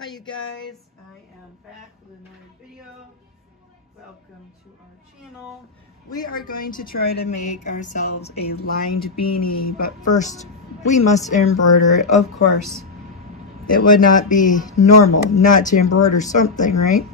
Hi you guys, I am back with another video. Welcome to our channel. We are going to try to make ourselves a lined beanie, but first we must embroider it, of course. It would not be normal not to embroider something, right?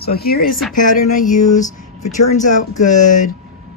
So here is the pattern I use. If it turns out good,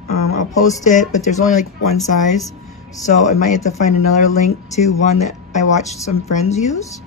um, I'll post it, but there's only like one size. So I might have to find another link to one that I watched some friends use.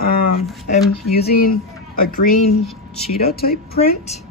Um, I'm using a green cheetah type print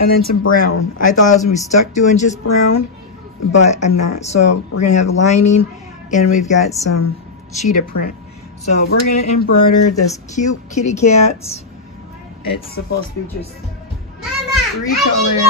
and then some brown. I thought I was gonna be stuck doing just brown, but I'm not. So we're gonna have a lining and we've got some cheetah print. So we're gonna embroider this cute kitty cats. It's supposed to be just three colors.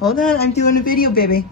Hold on, I'm doing a video, baby.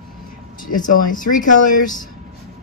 It's only three colors,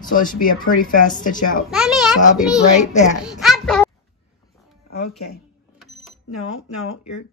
so it should be a pretty fast stitch out. So I'll be right back. Okay. No, no, you're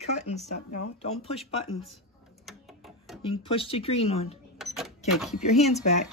cutting stuff. No, don't push buttons. You can push the green one. Okay, keep your hands back.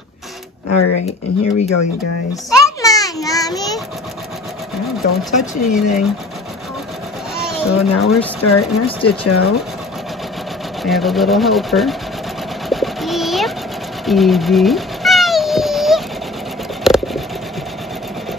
All right, and here we go, you guys. That's mine, Mommy. No, don't touch anything. So now we're starting our stitch out. I have a little helper, Yep. Evie. Hi.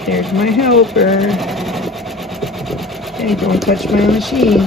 There's my helper. Okay, don't touch my machine.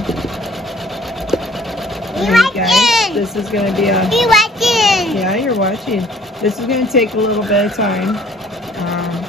All You right, guys, watching? this is gonna be a You watching? Yeah, you're watching. This is going to take a little bit of time. Um,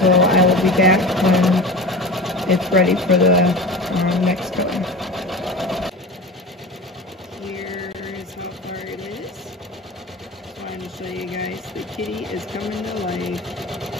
so I will be back when it's ready for the um, next color. Here is how far it is. Just wanted to show you guys the kitty is coming to life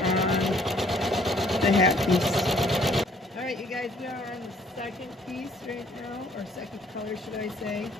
on the hat piece. Alright, you guys, we are on the second piece right now, or second color, should I say.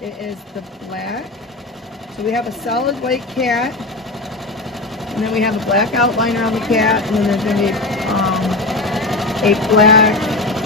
It is the black. So we have a solid white cat, and then we have a black outline around the cat, and then there's going to be um, a black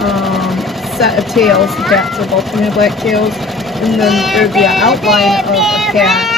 um, set of tails. The cats are both going to have black tails, and then there'd be an outline of a cat.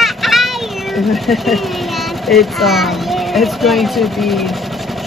it's um, it's going to be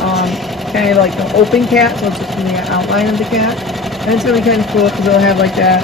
um, kind of like an open cat, so it's just going to be an outline of the cat, and it's be kind of cool because it'll have like that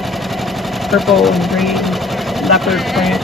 purple and green leopard print.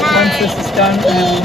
Once this is done, hand.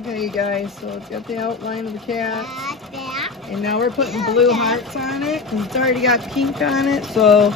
okay, you guys. So it's got the outline of the cat, and now we're putting blue hearts on it. And it's already got pink on it, so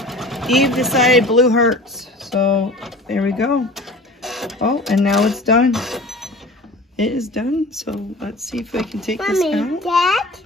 Eve decided blue hearts. So there we go. Oh, and now it's done. It is done. So let's see if I can take this Mommy, out. that.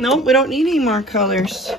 No, we don't need any more colors.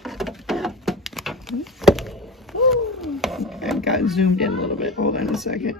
I've got zoomed in a little bit. Hold on a second.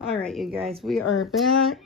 All right, you guys, we are back.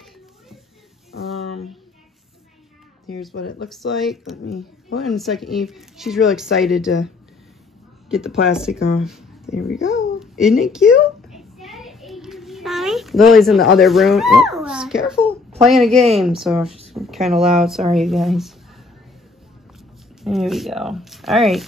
Um, here's what it looks like. Let me hold on a second, Eve. She's real excited to get the plastic off. There we go. Isn't it cute? Mommy. Lily's in the other room. Oh, Oh. careful. Playing a game, so she's kind of loud. Sorry, you guys. There we go. All right.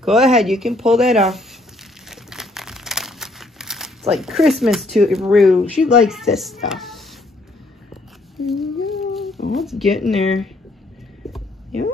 Go ahead. You can pull that off. It's like Christmas to Rue. She likes this stuff. There go. Oh, it's getting there. Yeah.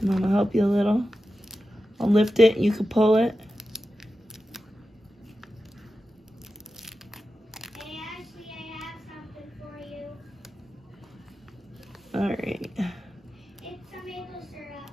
Mama help you a little. I'll lift it. You can pull it. Hey, Ashley, I have something for you. All right. It's some maple syrup.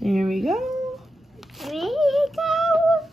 There we go. There you go.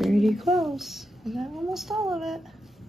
Pretty close. Is that almost all of it?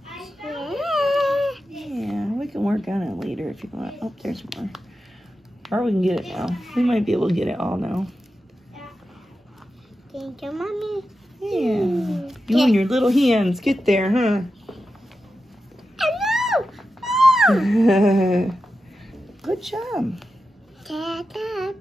I found it. Yeah, we can work on it later if you want. Oh, there's more. Or we can get it now. We might be able to get it all now. Thank you, Mommy. Yeah. You and your little hands. Get there, huh? Hello. Good job. Tap, tap.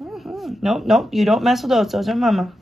Uh-huh. Nope, nope. You don't mess with those. Those are mama.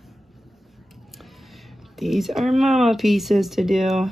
These are mama pieces to do.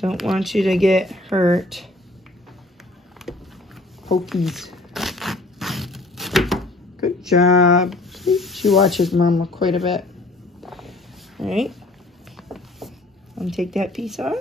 Don't want you to get hurt. Pokies. Good job. She watches mama quite a bit. All right. I'm gonna take that piece off.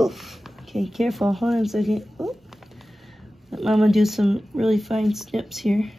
Oof. Okay, careful. Hold on a second. Let Mama do some really fine snips here.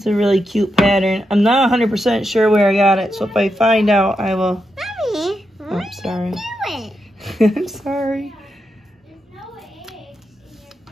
It's a really cute pattern. I'm not 100% sure where I got it, so if I find out, I will. Mommy, Oh, what sorry. you doing? I'm sorry.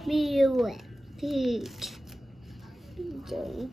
Do it. Peach. Do.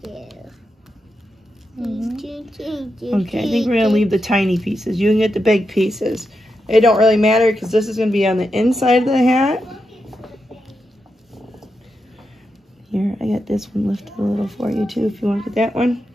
Okay, I think we're gonna leave the tiny pieces. You can get the big pieces. It don't really matter because this is gonna be on the inside of the hat. Here, I got this one lifted a little for you too, if you want to get that one.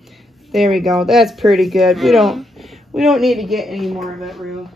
There we go. That's pretty good. We don't, we don't need to get any more of it, Rue.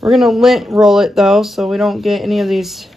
We're gonna lint roll it though, so we don't get any of these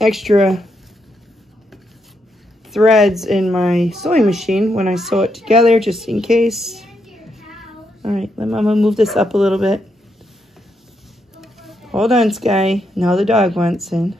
extra threads in my sewing machine when I sew it together, just in case. All right, let Mama move this up a little bit. Hold on, Sky. Now the dog wants in.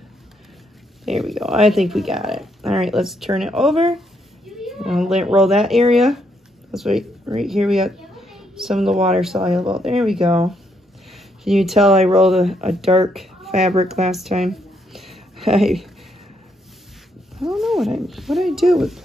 There we go. I think we got it. All right, let's turn it over. I'll roll that area. That's right, right here we got some of the water soluble. There we go. Can you tell I rolled a, a dark fabric last time? I I don't know what I what I do with.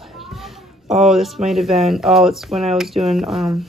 Oh, this might have been oh, it's when I was doing um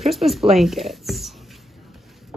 Christmas blankets.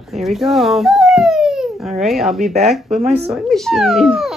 There we go. All right, I'll be back with my sewing machine.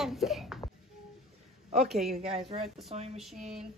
Okay, you guys, we're at the sewing machine.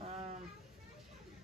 Um,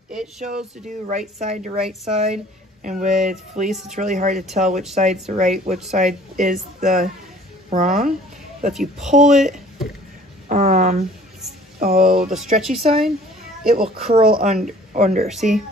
it shows to do right side to right side, and with fleece, it's really hard to tell which side's the right, which side is the wrong. But if you pull it, um, oh, the stretchy side, it will curl under, under. See,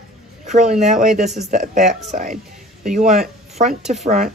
curling that way. This is the back side. So you want front to front,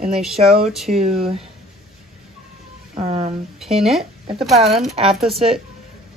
and they show to um, pin it at the bottom, opposite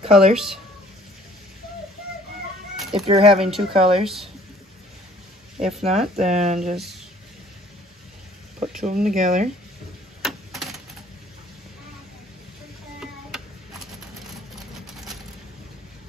colors. If you're having two colors. If not, then just put two of them together.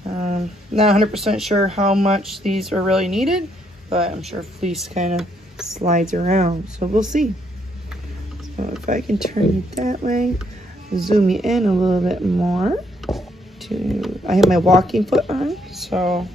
Um, not 100% sure how much these are really needed, but I'm sure fleece kind of slides around, so we'll see. So if I can turn it that way, zoom you in a little bit more. To I have my walking foot on, so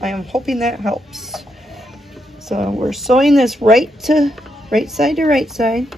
I am hoping that helps. So we're sewing this right to right side to right side.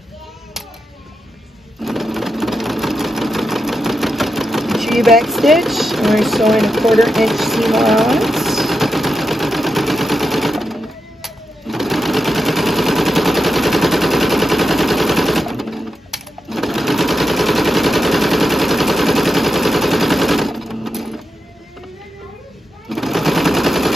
You back stitch. And we're sewing a quarter inch seam allowance.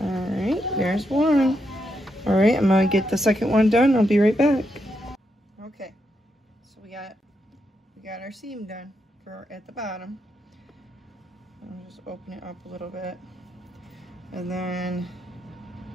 Alright, there's one. Alright, I'm gonna get the second one done. I'll be right back. Okay, so we got we got our seam done for at the bottom. I'll just open it up a little bit. And then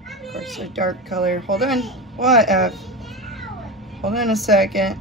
of course a dark color. Hold on. What F? Hold on a second.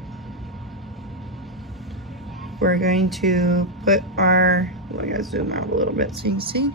We're going to put our oh, I gotta zoom out a little bit so you can see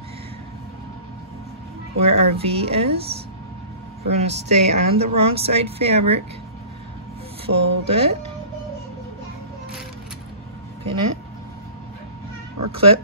where our V is. We're gonna stay on the wrong side fabric, fold it, pin it, or clip.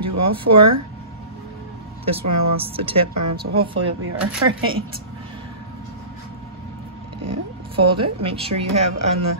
Do all four. This one I lost the tip on, so hopefully it'll be all right. Yeah, fold it, make sure you have on the,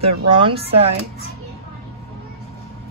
the wrong sides.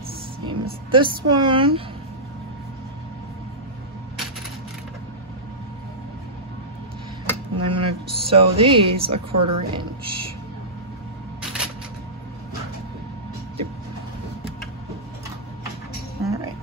Same as this one. And I'm going to sew these a quarter inch. All right.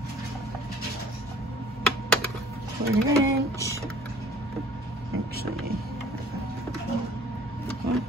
Quarter inch. Actually,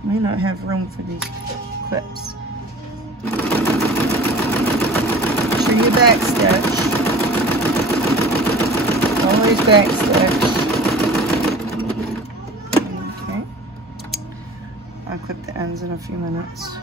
may not have room for these clips. Make sure you back stitch. Always back stitch. Okay. I'll clip that it ends in a few minutes.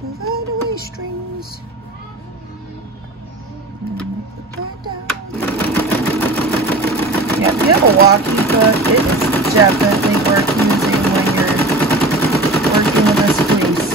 We pull away strings. Yeah, you have a walking foot, it is definitely worth using when you're working with this fleece.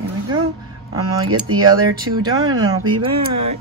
There we go. I'm gonna get the other two done and I'll be back.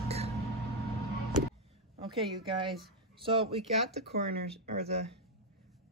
Okay, you guys. So we got the corners or the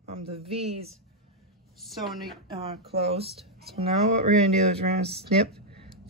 um the V's sewn uh, closed. So now what we're gonna do is we're gonna snip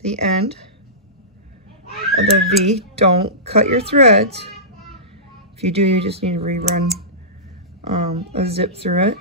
the end of the V. Don't cut your threads. If you do, you just need to rerun um, a zip through it.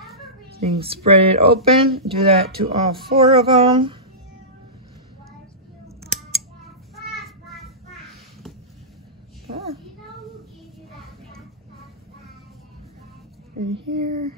So you can spread it open. Do that to all four of them. Ah. Here.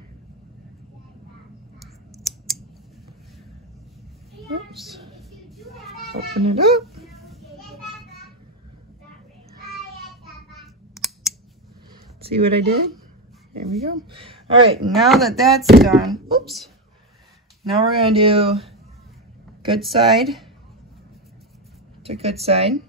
Oops. Open it up. See what I did? There we go. All right, now that that's done, oops. Now we're gonna do good side to good side.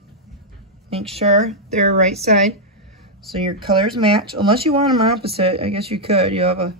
Make sure they're right side so your colors match. Unless you want them opposite, I guess you could. You have a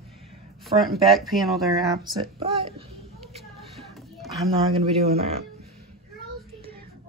front and back panel that are opposite, but I'm not gonna be doing that.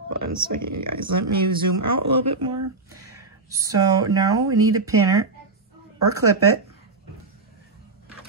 One second, you guys. Let me zoom out a little bit more. So now we need to pin it or clip it.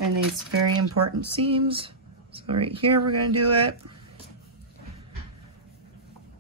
And these very important seams. So right here, we're gonna do it.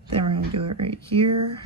Then we're gonna do it right here.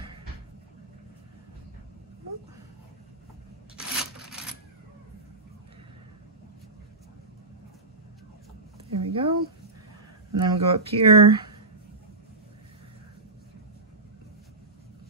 There we go. And then we go up here.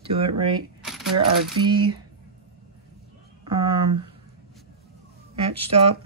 Do it right where our V um, matched up.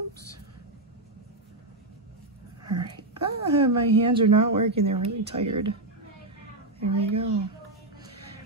Oops. All right. Ah, my hands are not working. They're really tired. There we go.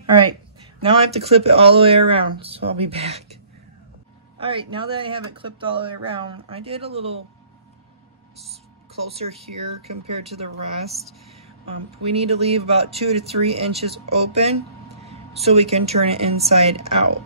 All right. Now I have to clip it all the way around, so I'll be back. All right, now that I have it clipped all the way around, I did a little closer here compared to the rest. Um, we need to leave about two to three inches open so we can turn it inside out.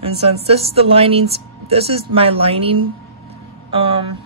And since this is the lining, this is my lining, um,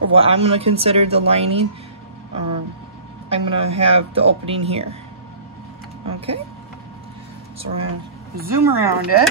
or what I'm gonna consider the lining, um, I'm gonna have the opening here. Okay, so we're gonna zoom around it.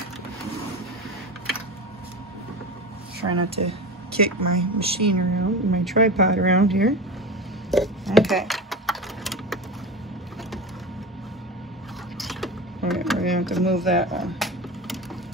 Try not to kick my machine around, my tripod around here. Okay. Alright, we're gonna have to move that one.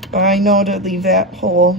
But I know to leave that hole.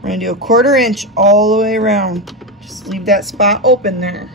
We're gonna do a quarter inch all the way around. Just leave that spot open there.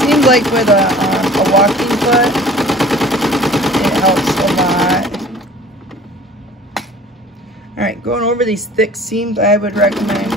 Seems like with a, uh, a walking foot, helps a lot. Alright, going over these thick seams, I would recommend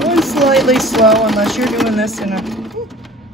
going slightly slow unless you're doing this in a,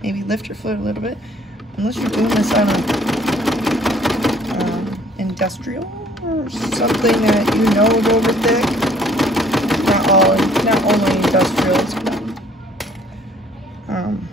maybe lift your foot a little bit, unless you're doing this on a um, industrial or something that you know go over thick. Not all, not only industrials, but um,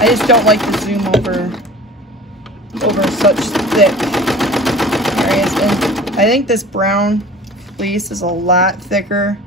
I just don't like to zoom over over such thick I think this brown fleece is a lot thicker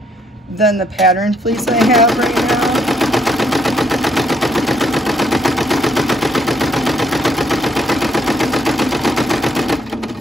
than the pattern fleece I have right now.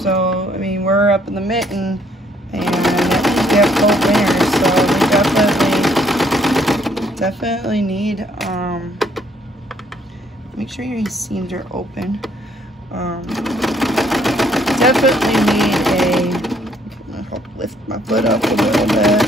So, I mean, we're up in the mitten and we have cold winters, so we definitely, definitely need, um, make sure your seams are open. Um, definitely need a, lift my foot up a little bit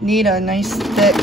need a nice thick um,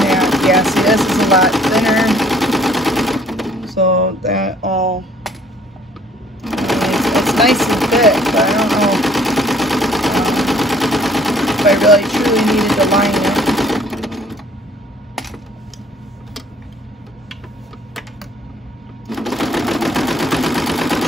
mat. Yeah, see this is a lot thinner. So that all, it's, it's, nice and thick, but I don't know um, if I really truly needed to line it.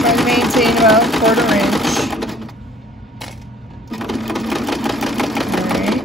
Try to maintain about a quarter inch. Alright.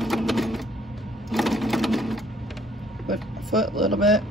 Put a foot a little bit.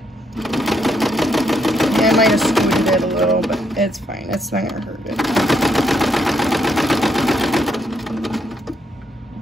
Yeah, I might have scooted it a little, but it's fine. It's not gonna hurt it.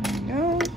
There we go.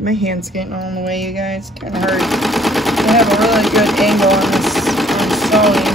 My hand's getting all in the way, you guys. Kind of hard I have a really good angle on this on sewing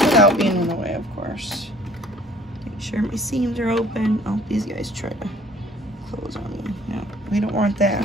without being in the way, of course. Make sure my seams are open. Oh, these guys try to close on me. No, we don't want that.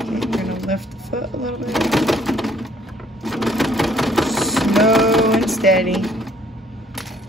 Okay, we're gonna lift the foot a little bit. Slow and steady.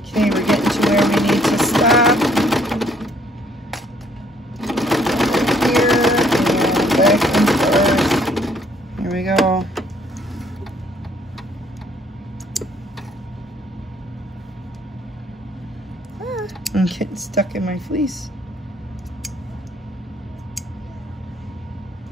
Okay, we're getting to where we need to stop. Here and back and forth. Here we go. Ah, I'm getting stuck in my fleece.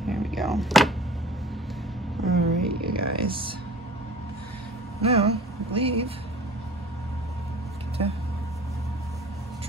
There we go. Alright, you guys. Now, believe, get to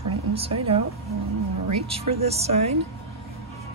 turn it inside out. I'm gonna reach for this side,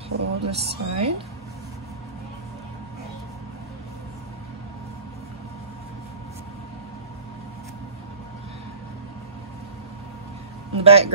pull this side.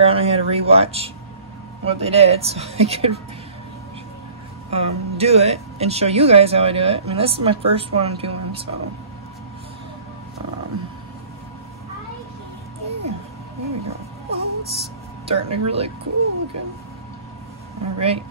Background, I had to rewatch what they did so I could um, do it and show you guys how I do it. I mean, this is my first one I'm doing, so. Um, yeah, there we go. Oh, it's starting to really cool looking. All right.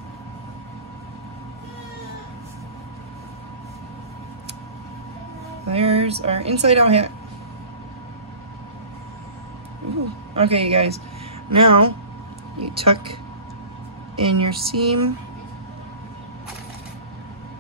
There's our inside out hat. Ooh. Okay, you guys. Now, you tuck in your seam,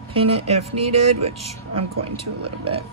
pin it if needed, which I'm going to a little bit.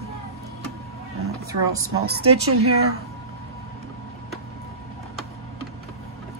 I'm throw a small stitch in here.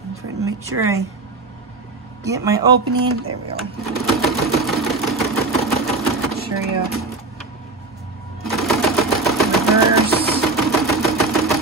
I'm trying to make sure I get my opening. There we go. Make sure you reverse.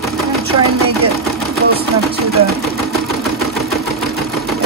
I'm gonna try and make it close enough to the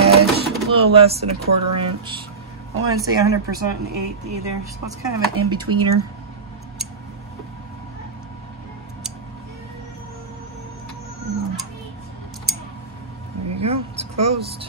edge, a little less than a quarter inch. I wouldn't say 100% an eighth either, so it's kind of an in-betweener. Mm. There you go, it's closed.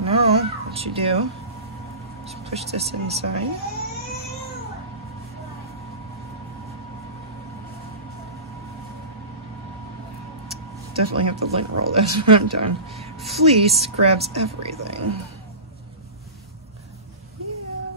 Now, what you do is push this inside. Definitely have to lint roll this when I'm done. Fleece grabs everything. Yeah,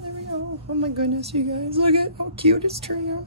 there we go. Oh my goodness, you guys. Look at how cute it's turning out.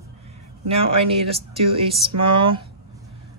Now I need to do a small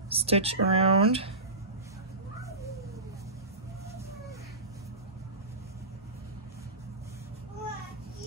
stitch around.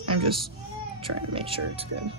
I'm just trying to make sure it's good.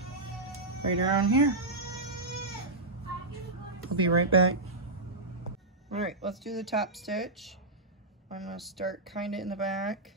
Right around here. I'll be right back. All right, let's do the top stitch. I'm gonna start kind of in the back.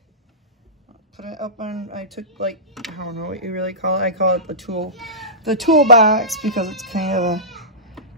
Put it up on, I took like, I don't know what you really call it. I call it the tool, the toolbox because it's kind of a,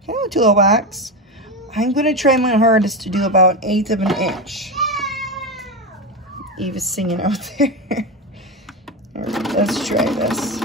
kind of a toolbox. I'm gonna try my hardest to do about an eighth of an inch. Eve is singing out there. Let's try this.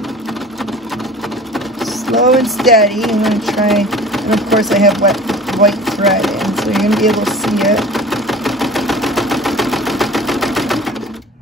Slow and steady. I'm gonna try, and of course I have wet white thread in, so you're gonna be able to see it.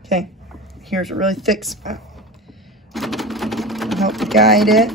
Okay, here's a really thick spot. Help guide it.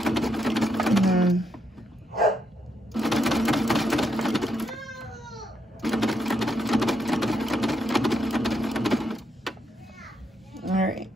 Um, and All right.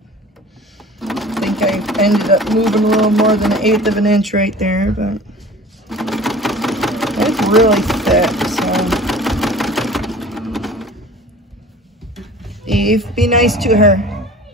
I think I ended up moving a little more than an eighth of an inch right there, but it's really Eve, be nice to her.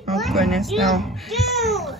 Oh goodness, no.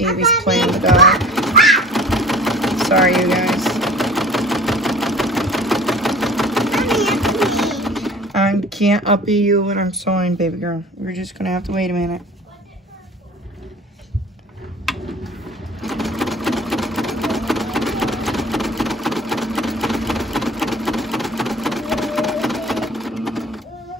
Evie's playing the dog. Sorry, you guys. I can't uppy you when I'm sewing, baby girl. We're just gonna have to wait a minute.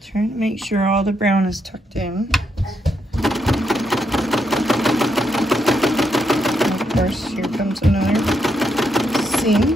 Trying to make sure all the brown is tucked in. And Of course, here comes another seam.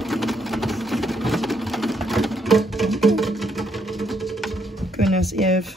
Goodness, Eve.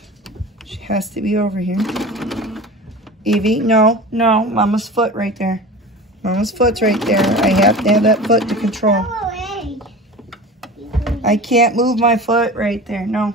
She has to be over here. Evie, no, no, Mama's foot right there. Mama's foot's right there. I have to have that foot to control. I can't move my foot right there. No.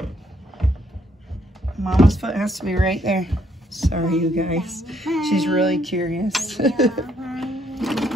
Mama's foot has to be right there. Sorry, you guys. She's really curious. I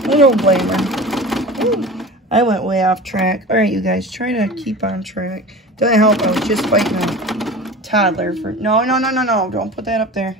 don't blame her. I went way off track. All right, you guys, try to keep on track. Doesn't help. I was just fighting a toddler for... No, no, no, no, no. Don't put that up there.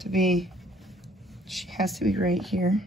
To be... She has to be right here.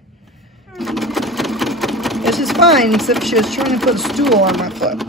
This is fine, except she was trying to put a stool on my foot.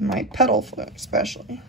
My pedal foot, especially.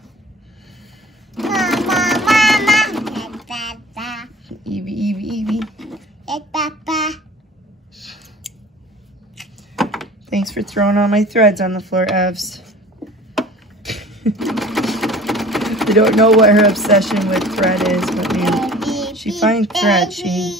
Evie, Evie, Evie. Thanks for throwing all my threads on the floor, Evs. I don't know what her obsession with thread is, but man, she finds thread. She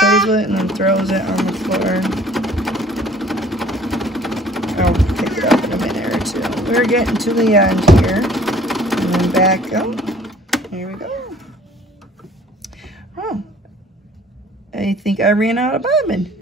plays with it and then throws it on the floor. I'll pick it up in a minute or two. We're getting to the end here. Back up. Here we go. Oh, I think I ran out of bobbin.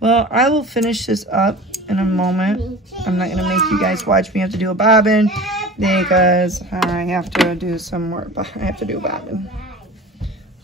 Well, I will finish this up in a moment. I'm not going to make you guys watch me have to do a bobbin because I have to do some more. I have to do a bobbin.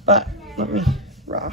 But let me raw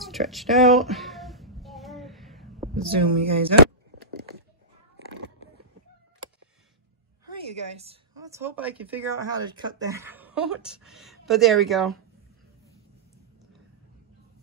stretch it out. Zoom you guys up. Right, you guys. Let's hope I can figure out how to cut that out. But there we go.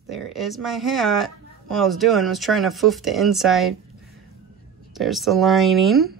There is my hat. What I was doing was trying to foof the inside. There's the lining.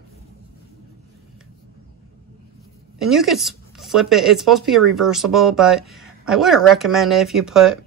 And you could flip it. It's supposed to be a reversible, but I wouldn't recommend it if you put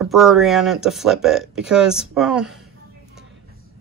embroidery on it to flip it because, well,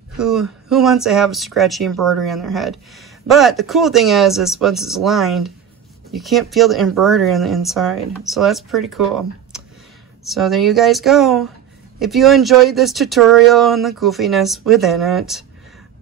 who who wants to have a scratchy embroidery on their head? But the cool thing is, is once it's lined, you can't feel the embroidery on the inside. So that's pretty cool. So there you guys go. If you enjoyed this tutorial and the goofiness within it,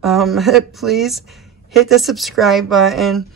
um, please hit the subscribe button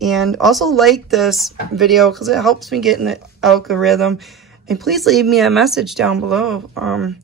and also like this video because it helps me get in the algorithm. And please leave me a message down below. Um,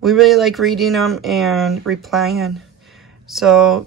we really like reading them and replying. So,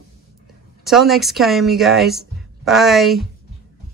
till next time, you guys. Bye.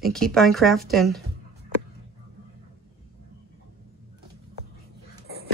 And keep on crafting.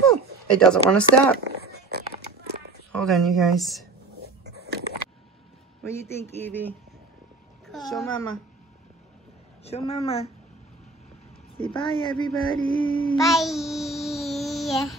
Oh, it doesn't want to stop. Hold on, you guys. What do you think, Evie? Show mama. Show mama. Say bye, everybody. Bye.